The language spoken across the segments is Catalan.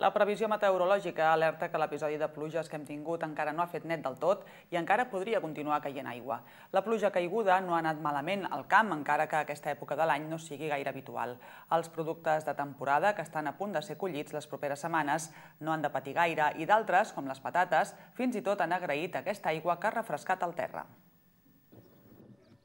La previsió meteorològica alerta que l'episodi de pluges que hem tingut encara no ha fet net del tot i encara podria continuar caient aigua. La pluja caiguda no ha anat malament al camp, encara que aquesta època de l'any no sigui gaire habitual. Els productes de temporada que estan a punt de ser collits les properes setmanes no han de patir gaire i d'altres, com les patates, fins i tot han agraït aquesta aigua que ha refrescat el terra.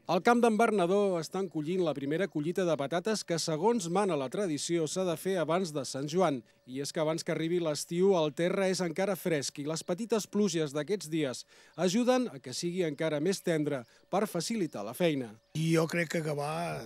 Al camp d'en Bernadó estan collint la primera collita de patates que, segons mana la tradició, s'ha de fer abans de Sant Joan. I és que abans que arribi l'estiu, el terra és encara fresc i les petites pluges d'aquests dies ajuden a que sigui encara més tendre per facilitar la feina. I jo crec que Gavà,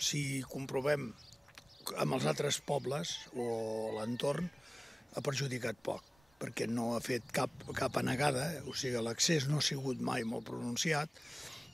si comprovem amb els altres pobles o l'entorn, ha perjudicat poc perquè no ha fet cap, cap anegada, o sigui, l'accés no ha sigut mai molt pronunciat,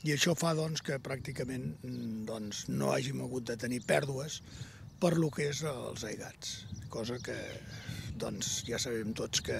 i això fa doncs, que pràcticament mm, doncs, no hàgim hagut de tenir pèrdues per lo que és els aigats, cosa que doncs, ja sabem tots que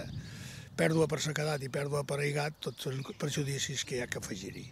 pèrdua per sequedat i pèrdua per aigat, tots són perjudicis que hi ha que afegir-hi.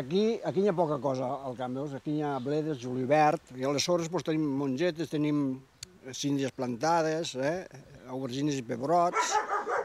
Aquí, aquí hi ha poca cosa al camp, veus? Aquí hi ha bledes, julivert, i aleshores doncs, tenim mongetes, tenim síndries plantades, eh? aubergines i pebrots,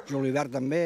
julivert també.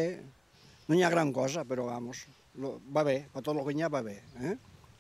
No hi ha gran cosa, però vamos, va bé, per tot el que hi ha va bé. Eh?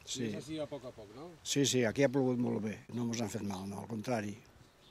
Sí. És així a poc a poc, no? Sí, sí, aquí ha plogut molt bé, no ens han fet mal, no, al contrari.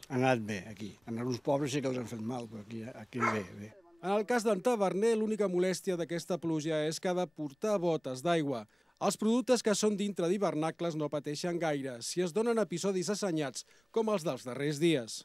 Ha anat bé, aquí. En alguns pobles sí que els han fet mal, però aquí, aquí bé, bé. En el cas d'en Taverner, l'única molèstia d'aquesta pluja és que ha de portar botes d'aigua. Els productes que són dintre d'hivernacles no pateixen gaire si es donen episodis assenyats, com els dels darrers dies.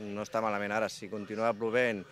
No està malament ara, si continua plovent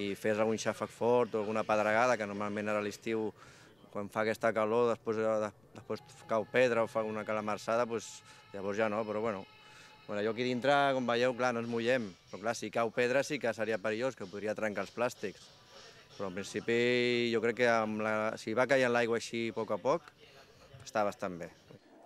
i fes algun xàfec fort o alguna pedregada, que normalment ara a l'estiu quan fa aquesta calor, després, eh, després cau pedra o fa una calamarsada, doncs, llavors ja no, però bueno, bueno, jo aquí dintre, com veieu, clar, no ens mullem, però clar, si cau pedra sí que seria perillós, que podria trencar els plàstics. Però en principi jo crec que amb la, si va caient l'aigua així a poc a poc, està bastant bé.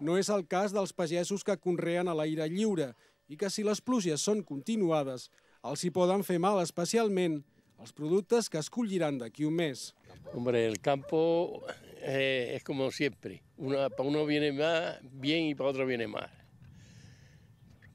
No és el cas dels pagesos que conreen a l'aire lliure i que si les pluges són continuades, els hi poden fer mal especialment els productes que es colliran d'aquí un mes. Hombre, el campo eh, es como siempre. Una, para uno viene más bien y para otro viene más.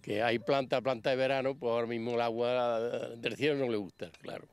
Que hay planta, planta de verano, pues ahora mismo el agua del cielo no le gusta, claro.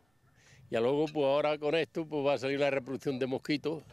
Y luego, pues ahora con esto, pues va a salir la reproducción de mosquitos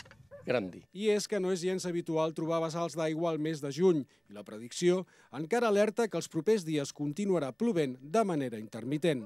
grande. I és que no és gens habitual trobar vessals d'aigua al mes de juny i la predicció encara alerta que els propers dies continuarà plovent de manera intermitent.